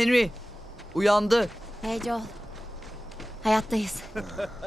Henry uyandı. Hey Joel. Hayattayız.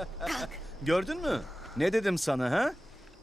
Gördün mü? Ne dedim sana ha?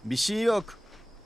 Bir şey yok.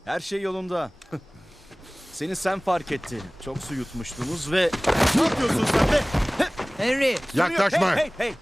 Her şey yolunda. Seni sen fark etti. Çok su yutmuştunuz ve... Ne yapıyorsun sen be? Henry Yaklaşma. Hey hey hey!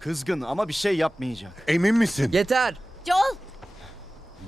Kızgın ama bir şey yapmayacak. Emin misin? yeter. Joel!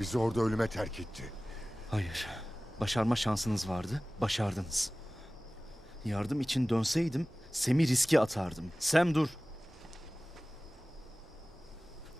Bizi orada ölüme terk etti. Hayır. Başarma şansınız vardı. Başardınız. Yardım için dönseydim Sem'i riske atardım. Sem dur.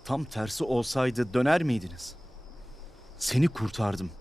Tam tersi olsaydı döner miydiniz? Seni kurtardım.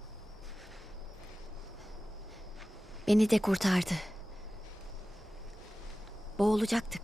Beni de kurtardı. Boğulacaktık.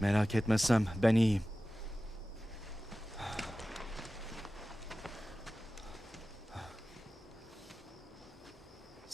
Merak etmezsem ben iyiyim.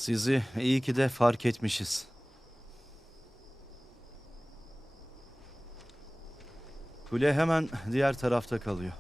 Sizi iyi ki de fark etmişiz. Kule hemen diğer tarafta kalıyor.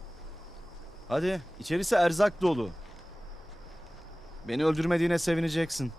Hadi içerisi erzak dolu. Beni öldürmediğine sevineceksin.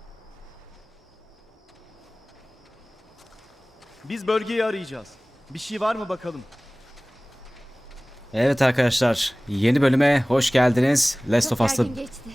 Biz bölgeyi arayacağız. Bir şey var mı bakalım? Evet arkadaşlar, yeni bölüme hoş geldiniz. Last of Us'ta geçti.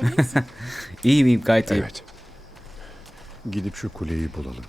Sen iyi misin? iyi miyim gayet iyiyim. Evet. Gidip şu kuleyi bulalım.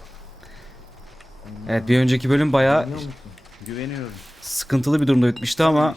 Evet bir önceki bölüm bayağı Güveniyorum. sıkıntılı bir durumda bitmişti ama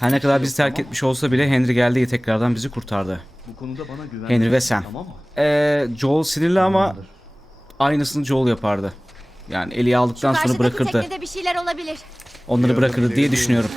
her ne kadar bizi terk etmiş olsa bile Henry geldi tekrardan bizi kurtardı. Bu konuda bana güven. Henry ve Sam. Tamam mı? Ee, Joel sinirli ama aynısını Joel yapardı. Yani eli aldıktan sonra Karşıdaki bırakırdı. teknede bir şeyler olabilir. Onları bırakırdı diye düşünüyorum.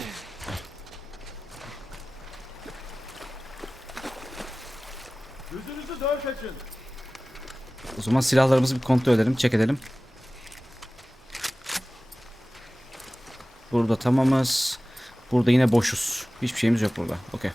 Zaman silahlarımızı bir kontrol edelim, çek edelim. Burada tamamız. Burada yine boşuz. Hiçbir şeyimiz yok burada. Okey.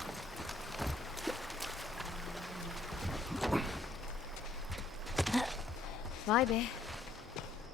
Vay be.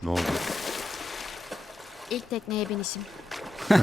Ne oldu? İlk tekneye binişim.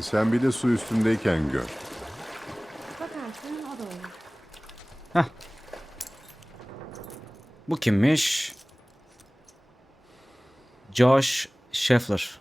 Sen bir de su üstündeyken gör. Bakarsın o da olur. Bu kimmiş? Josh Scheffler.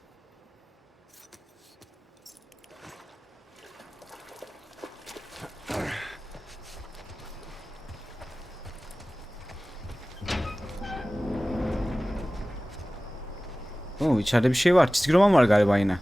Oo, içeride bir şey var. Çizgi roman var galiba yine.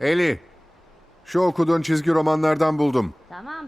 Eli, şu okuduğun çizgi romanlardan buldum. Tamam.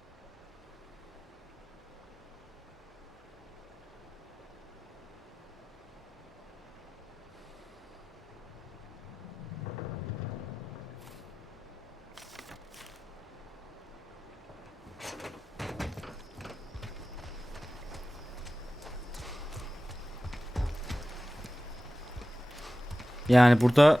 Yani burada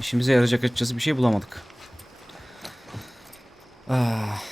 işimize yarayacak açıkçası bir şey bulamadık. Ah,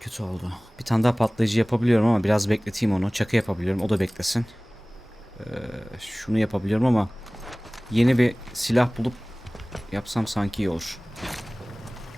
kötü oldu. Bir tane daha patlayıcı yapabiliyorum ama biraz bekleteyim onu. Çakı yapabiliyorum. O da beklesin. Ee, şunu yapabiliyorum ama yeni bir silah bulup yapsam sanki iyi olur.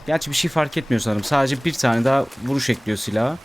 Gerçi bir şey fark etmiyor sanırım. Sadece bir tane daha vuruş ekliyor silaha.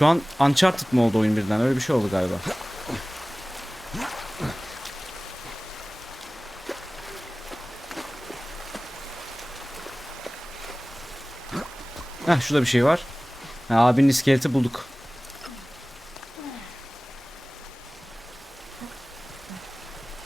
Şu an Uncharted mı oldu oyun birden? Öyle bir şey oldu galiba. Heh şurada bir şey var. Ha, abinin iskeleti bulduk.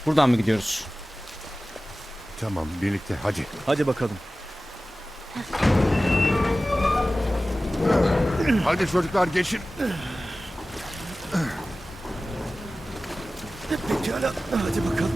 Buradan mı gidiyoruz? Tamam, birlikte hadi. Hadi bakalım. Hadi çocuklar geçin. Pekala. Hadi bakalım.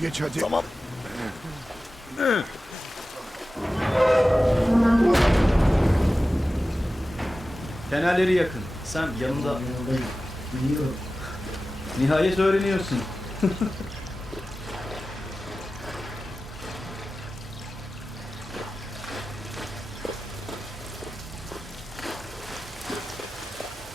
Geç hadi. Tamam. Fenerleri yakın. Sen yanında. Nihayet öğreniyorsun.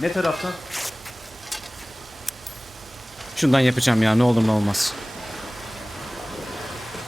ne taraftan? Şundan yapacağım ya ne olur ne olmaz.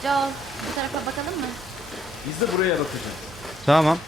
Joel, bu tarafa bakalım mı? Biz de buraya bakacağız. Tamam.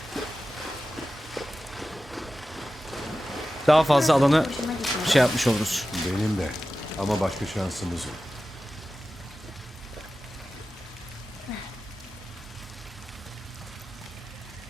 Daha fazla alanı Hoşuma şey yapmış oluruz. Benim de. Ama başka şansımız yok.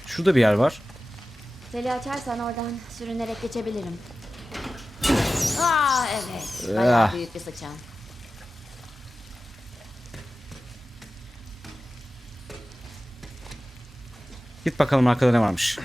Şurada bir yer var. Teli açarsan oradan sürünerek geçebilirim. Aa evet. Ah. Bayağı büyük bir sıçan. Git bakalım arkada ne varmış.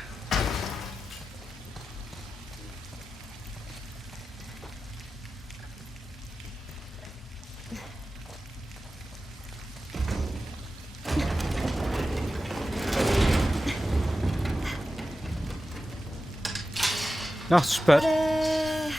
Ah süper. Ve...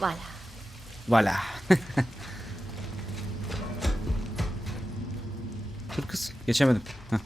Voilà. Voilà. Dur kız geçemedim. Heh.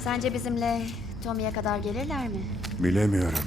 Sence bizimle Tommy'ye kadar gelirler mi? Bilemiyorum.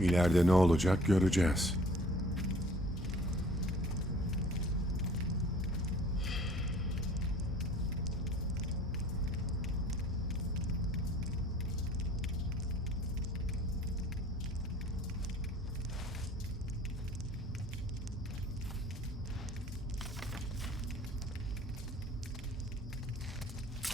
İleride ne olacak göreceğiz.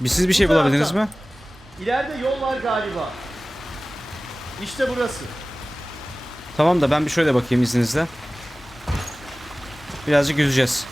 Bir siz bir şey bulabildiniz mi? İleride yol var galiba. İşte burası. Tamam da ben bir şöyle bakayım izninizle. Birazcık yüzeceğiz.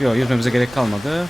Yok yüzmemize gerek kalmadı.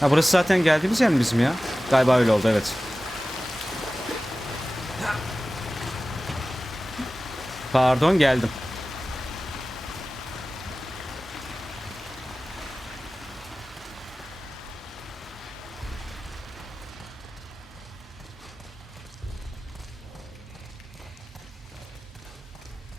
Ha burası zaten geldiğimiz yer mi bizim ya? Galiba öyle oldu evet. Pardon geldim.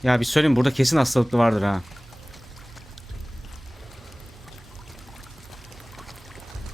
Ya bir söyleyeyim burada kesin hastalıklı vardır ha.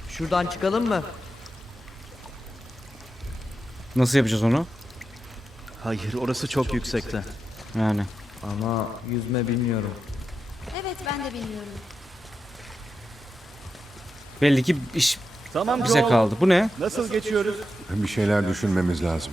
Şuradan çıkalım mı? Nasıl yapacağız onu? Hayır orası çok yüksekte. Yani. Ama yüzme bilmiyorum. Evet ben de bilmiyorum. Belli ki iş Tamam bize Joel. kaldı. Bu ne? Nasıl geçiyoruz? Bir şeyler düşünmemiz lazım.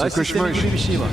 Sistemi Sıkışmış. gibi bir şey var.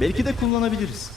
Belki de kullanabiliriz.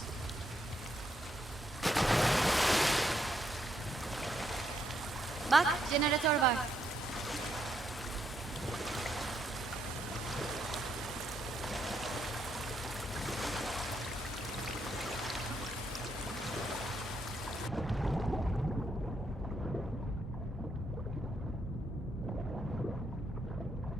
Bak jeneratör var.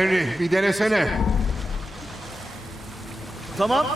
Henry bir denesene. Tamam.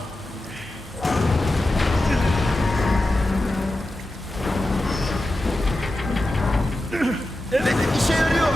Evet işe yarıyor.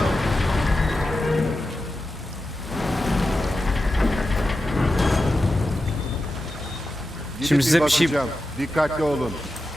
Gidip Şimdi size bir şey- bakacağım. Dikkatli olun.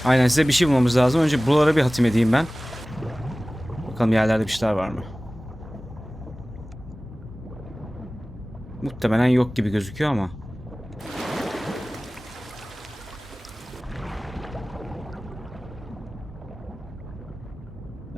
Aynen size bir şey bulmamız lazım. Önce buralara bir hatim edeyim ben. Bakalım yerlerde bir şeyler var mı? Muhtemelen yok gibi gözüküyor ama.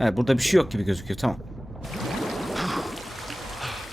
Evet burada bir şey yok gibi gözüküyor tamam.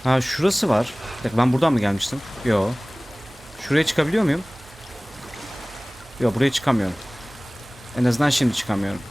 Ha şurası var. Dakika, ben buradan mı gelmiştim? Yo. Şuraya çıkabiliyor muyum? Yo buraya çıkamıyorum. En azından şimdi çıkamıyorum.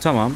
Tamam.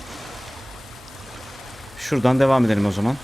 Şuradan devam edelim o zaman.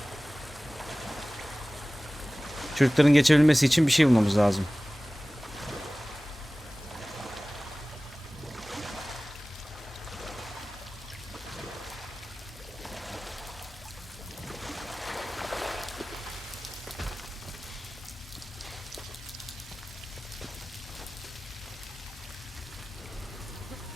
Çocukların geçebilmesi için bir şey bulmamız lazım.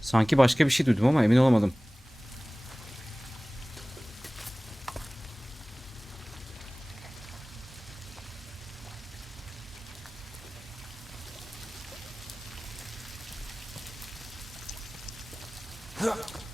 Sanki başka bir şey duydum ama emin olamadım.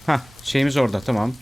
Ha, şeyimiz orada tamam.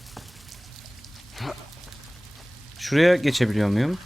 Şuraya geçebiliyor muyum?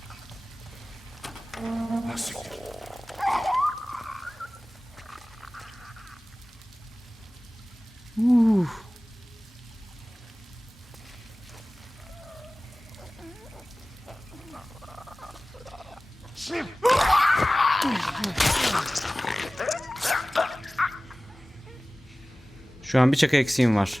An bir çaka eksiğim var.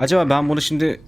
Acaba ben bunu şimdi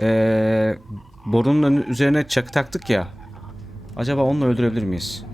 eee borunun önü- üzerine çakı taktık ya. Acaba onunla öldürebilir miyiz?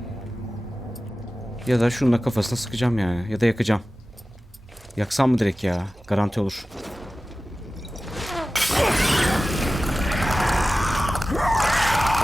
Ya da şununla kafasına sıkacağım yani. Ya da yakacağım. Yaksam mı direkt ya? Garanti olur.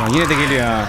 Ya yine de geliyor ha.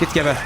Git geber.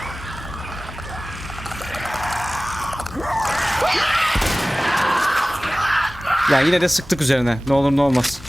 Ya yine de sıktık üzerine. Ne olur ne olmaz.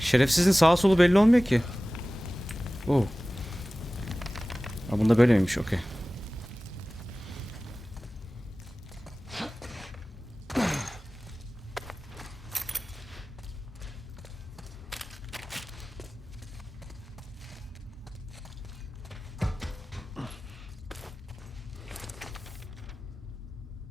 Şerefsizin sağa solu belli olmuyor ki. Oo. Ha bunda böyle miymiş? Okey.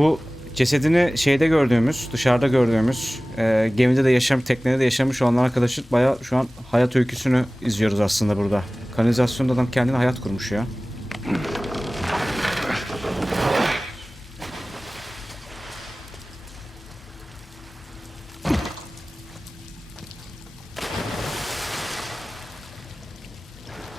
Bu cesedini şeyde gördüğümüz, dışarıda gördüğümüz, e, gemide de yaşam, teknede de yaşamış olan arkadaşı baya şu an hayat öyküsünü izliyoruz aslında burada. Kanalizasyonda adam kendine hayat kurmuş ya.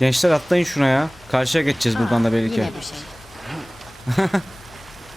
Gençler atlayın şuna ya. Karşıya geçeceğiz buradan da belki. Yine bir şey.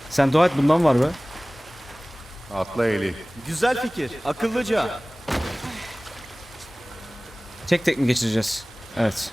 Sen dua et bundan var be. Atla Eli. Güzel fikir. Akıllıca. Tek tek mi geçireceğiz? Evet.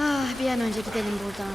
Ah, bir an önce gidelim buradan.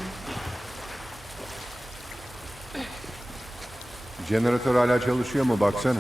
Jeneratör hala çalışıyor mu baksana.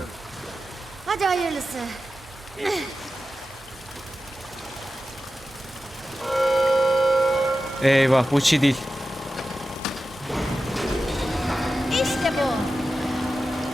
Hadi hayırlısı. Eyvah bu çiğ değil. İşte bu.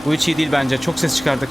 Bu hiç iyi değil bence. Çok ses çıkardık.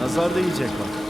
Nazar değecek bak.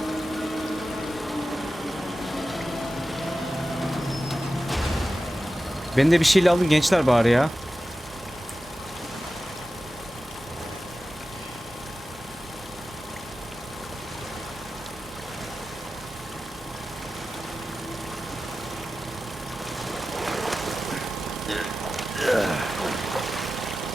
Beni de bir şeyle alın gençler bari ya.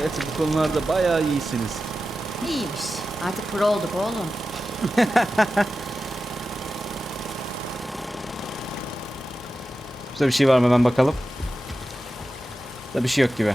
Evet konularda bayağı iyisiniz. İyiymiş. Artık pro olduk oğlum. Burada bir şey var mı hemen bakalım. Burada bir şey yok gibi.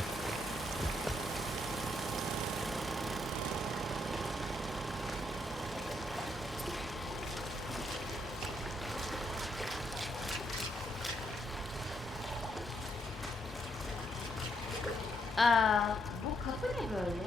Aa, bu kapı ne böyle?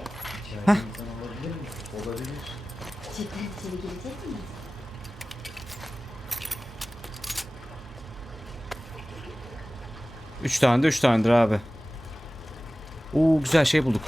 Olabilir. Cidden içeri girecek miyiz? Üç tane de üç tanedir abi. Oo güzel şey bulduk.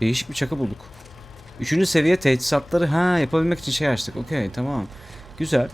Değişik bir çakı bulduk. Üçüncü seviye teçhizatları ha yapabilmek için şey açtık. Okey tamam. Güzel.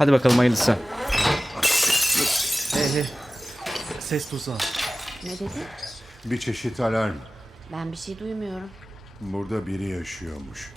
Hadi bakalım hayırlısı. Hey hey. Ses tuzağı. Ne dedi? Bir çeşit alarm. Ben bir şey duymuyorum. Burada biri yaşıyormuş.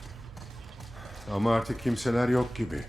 Ama artık kimseler yok gibi.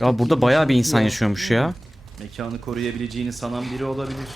Ya burada bayağı bir insan yaşıyormuş ya. Mekanı koruyabileceğini sanan biri olabilir.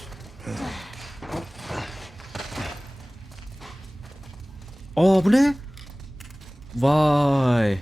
Aa bu ne? Vay.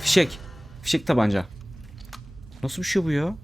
Fişek. Fişek tabanca. Nasıl bir şey bu ya?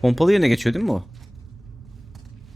Pompalı yerine geçiyor değil mi bu?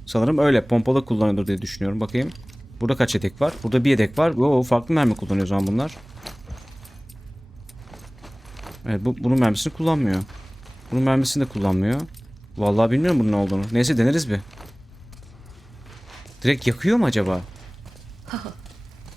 Sanırım öyle. Pompalı kullanılır diye düşünüyorum. Bakayım. Burada kaç yedek var? Burada bir yedek var. Oo, farklı mermi kullanıyor o zaman bunlar. Evet bu, bunun mermisini kullanmıyor. Bunun mermisini de kullanmıyor. Vallahi bilmiyorum bunun ne olduğunu. Neyse deneriz bir. Direkt yakıyor mu acaba?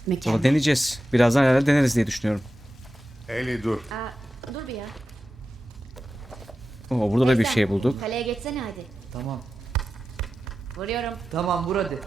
Mükemmel. Valla deneyeceğiz. Birazdan herhalde deneriz diye düşünüyorum. Eli dur. Aa, dur bir ya. Oo, burada da bir Teyzem, şey bulduk. Kaleye geçsene hadi. Tamam. Vuruyorum. Tamam vur hadi.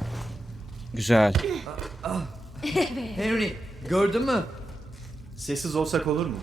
Güzel. Henry gördün mü? Sessiz olsak olur mu?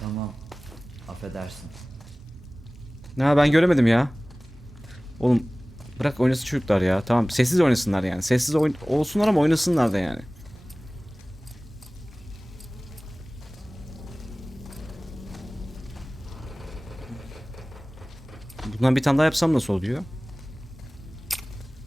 Tamam. Affedersin. Ne ben göremedim ya. Oğlum bırak oynasın çocuklar ya. Tamam sessiz oynasınlar yani. Sessiz oyn olsunlar ama oynasınlar da yani. Bundan bir tane daha yapsam nasıl oluyor?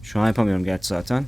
Şu an yapamıyorum gerçi zaten.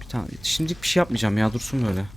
Bir tane şimdilik bir şey yapmayacağım ya dursun böyle.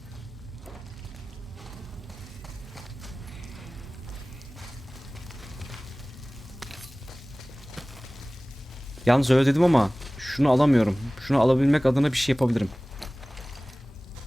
Yalnız öyle dedim ama şunu alamıyorum. Şunu alabilmek adına bir şey yapabilirim.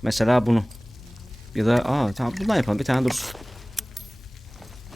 Mesela bunu. Ya da aa tamam bundan yapalım. Bir tane dursun.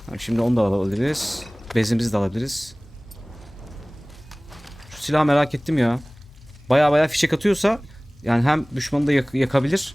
Tamam, şimdi onu da alabiliriz. Bezimizi de alabiliriz. Şu silahı merak ettim ya. Baya baya fişek atıyorsa yani hem düşmanı da yak- yakabilir.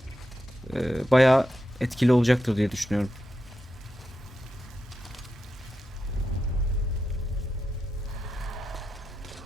E, baya etkili olacaktır diye düşünüyorum.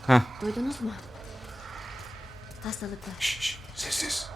Heh. Duydunuz mu? Hastalıklar. Şş, şş, sessiz.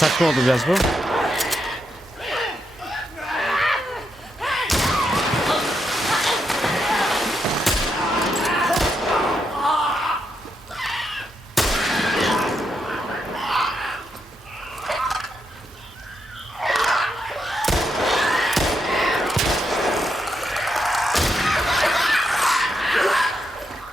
Saklı oldu biraz bu.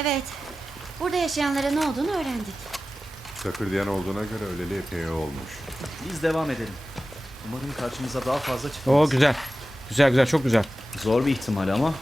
Evet. Burada yaşayanlara ne olduğunu öğrendik. Takırdayan olduğuna göre öleli epey olmuş. Biz devam edelim. Umarım karşımıza daha fazla çıkmaz. Oo güzel. Güzel güzel çok güzel. Zor bir ihtimal ama.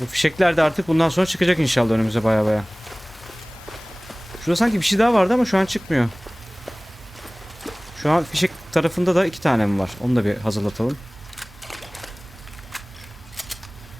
Bu fişekler de artık bundan sonra çıkacak inşallah önümüze baya baya. Şurada sanki bir şey daha vardı ama şu an çıkmıyor. Şu Şu an fişek tarafında da iki tane mi var? Onu da bir hazırlatalım.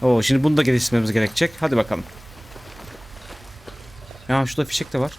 Oo, şimdi bunu da geliştirmemiz gerekecek. Hadi bakalım. Ya şurada fişek de var.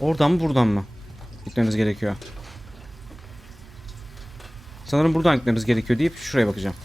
Oradan mı buradan mı? Gitmemiz gerekiyor. Sanırım buradan gitmemiz gerekiyor deyip şuraya bakacağım.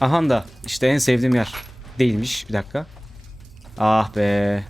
Aha da işte en sevdiğim yer. Değilmiş bir dakika. Ah be.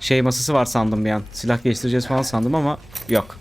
Şey masası var sandım bir an. Silah geliştireceğiz falan sandım ama yok.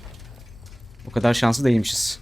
O kadar şanslı değilmişiz.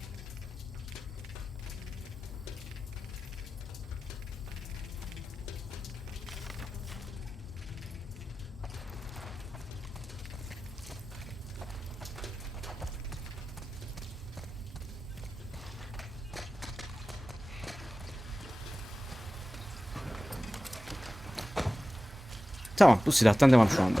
Tamam bu silahtan devam şu anda.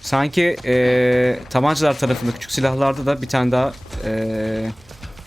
Sanki eee tabancalar tarafında küçük silahlarda da bir tane daha eee,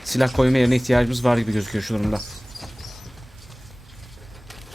silah koyma yerine ihtiyacımız var gibi gözüküyor şu durumda.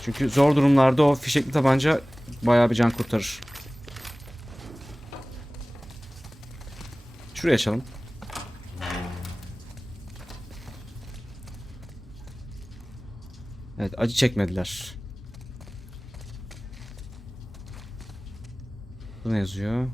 Çünkü zor durumlarda o fişekli tabanca bayağı bir can kurtarır. Şuraya açalım. Evet acı çekmediler. Ne yazıyor?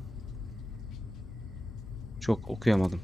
Çok okuyamadım.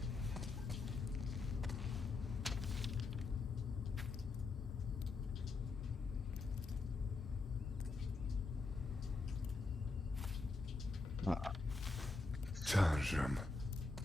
Tanrım.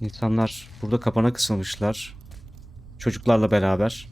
İnsanlar burada kapana kısılmışlar. Çocuklarla beraber.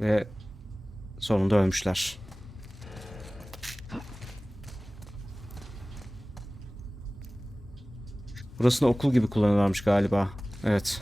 Ve sonunda ölmüşler. Burasını okul gibi kullanıyorlarmış galiba. Evet.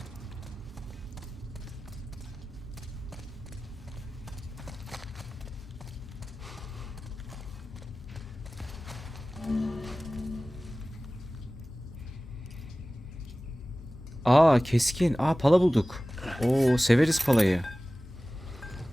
Aa keskin. Aa pala bulduk. Oo severiz palayı.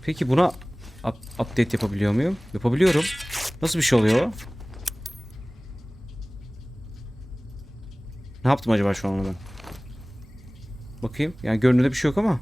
Peki buna up- update yapabiliyor muyum? Yapabiliyorum. Nasıl bir şey oluyor Ne yaptım acaba şu an ben? Bakayım. Yani görünürde bir şey yok ama.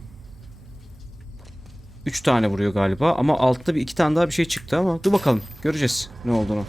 3 tane vuruyor galiba ama altta bir iki tane daha bir şey çıktı ama dur bakalım. Göreceğiz ne olduğunu.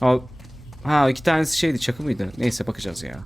Ha, ha iki tanesi şeydi çakı mıydı? Neyse bakacağız ya.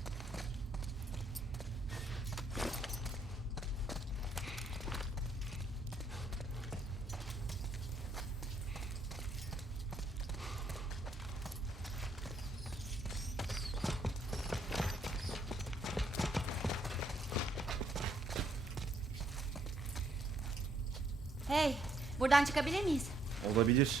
Hey, buradan çıkabilir miyiz? Olabilir.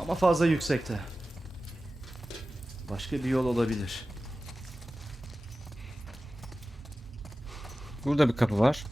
Ama fazla yüksekte. Başka bir yol olabilir. Burada bir kapı var.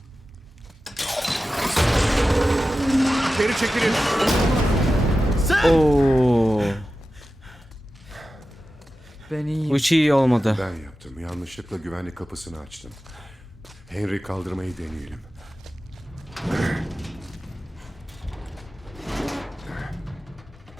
Geri çekilin. Oo. Ben iyiyim. Bu hiç iyi olmadı. Ben yaptım. Yanlışlıkla güvenlik kapısını açtım. Henry kaldırmayı deneyelim.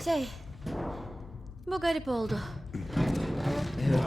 Şey, bu garip oldu. Evet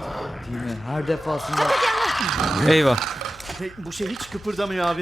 değil mi? Her defasında Eyvah. Hey, bu şey hiç kıpırdamıyor abi.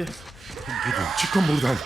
Gidin çıkın buradan.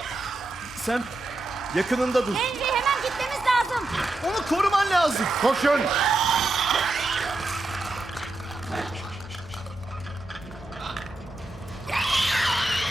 Sen yakınında dur. Henry hemen gitmemiz lazım. Onu koruman lazım. Koşun.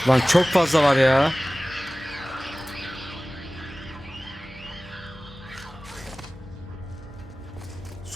Lan çok fazla var ya.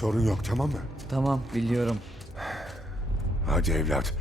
Sorun yok tamam mı? tamam biliyorum. Hadi evlat.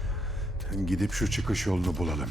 Gidip şu çıkış yolunu bulalım.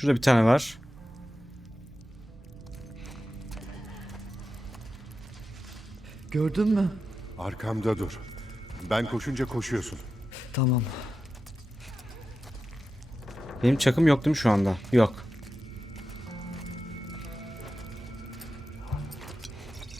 Şurada bir tane var. Gördün mü? Arkamda dur. Ben koşunca koşuyorsun. Tamam. Benim çakım yok değil mi şu anda? Yok.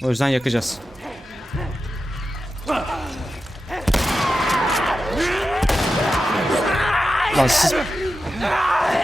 O yüzden yakacağız. Lan siz...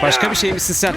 Başka bir şey misin sen?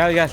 Gel gel.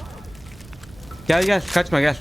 Gel gel kaçma gel.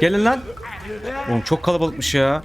Gelin lan. Oğlum çok kalabalıkmış ya.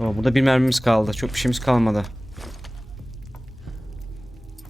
Oo, burada bir mermimiz kaldı. Çok bir şeyimiz kalmadı.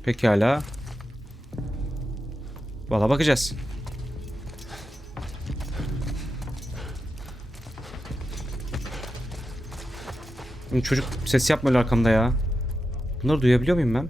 Pekala. Valla bakacağız. Oğlum Çocuk ses yapmıyor arkamda ya. Bunları duyabiliyor muyum ben?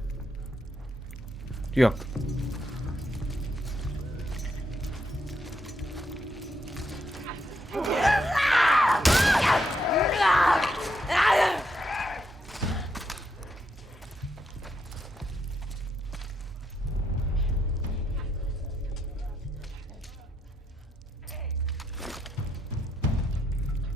Yok.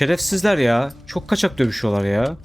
Şerefsizler ya. Çok kaçak dövüşüyorlar ya.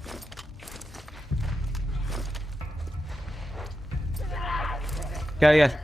Gel gel.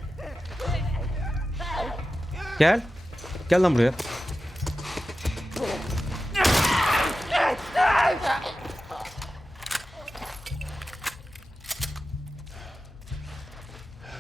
Gel. Gel lan buraya.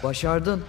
Başardın.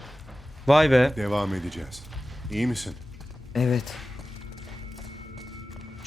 Vay be. Devam edeceğiz. İyi misin? Evet.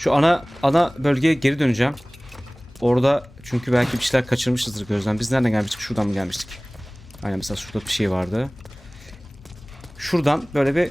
Şu ana ana bölgeye geri döneceğim. Orada çünkü belki bir şeyler kaçırmışızdır gözden. Biz nereden gelmiştik? Şuradan mı gelmiştik? Aynen mesela şurada bir şey vardı. Şuradan böyle bir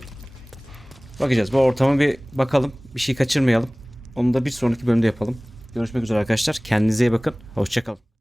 bakacağız. Bu ortama bir bakalım. Bir şey kaçırmayalım. Onu da bir sonraki bölümde yapalım. Görüşmek üzere arkadaşlar. Kendinize iyi bakın. Hoşçakalın.